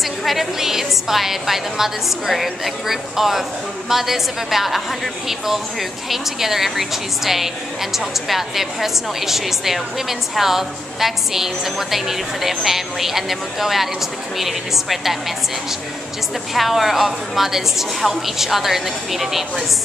was incredibly inspired by the Mothers Group, a group of mothers of about 100 people who came together every Tuesday and talked about their personal issues, their women's health, vaccines, and what they needed for their family, and then would go out into the community to spread that message. Just the power of mothers to help each other in the community was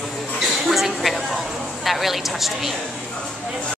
was incredible. That really touched me.